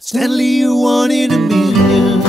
Stanley, you wanted a million.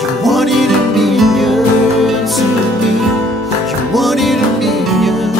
You wanted a million to me. You wanted a million.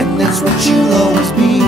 And that's what you'll always be.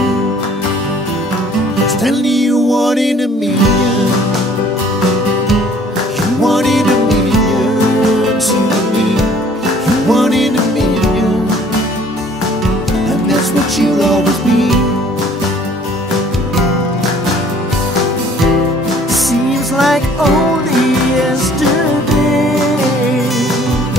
Stanley, you wanted a million. You wanted a million to me. You wanted a million. And that's what you'll always be. Like only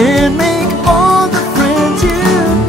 And make all the friends you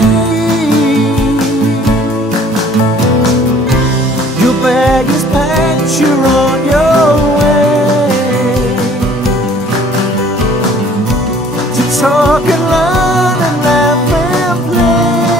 need. Your bag is packed, you're on your way. To talk and learn and laugh and play.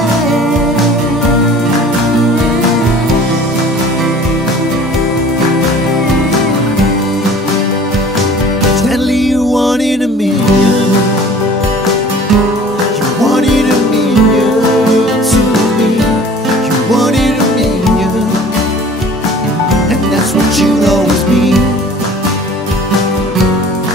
Stanley, you wanted a million.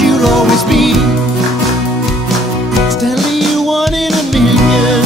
You'll always be. Stanley, you wanted a million.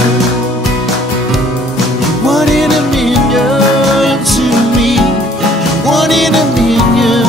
You wanted a million to me. You wanted a million.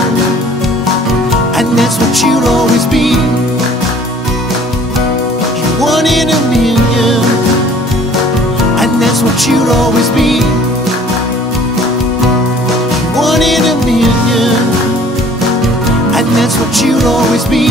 And that's what you'll always be. You wanted a million. And that's what you'll always be. You wanted a million. What you'll always be.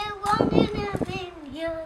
You wanted a million.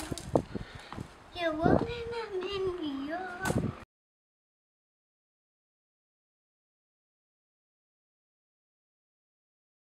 You wanted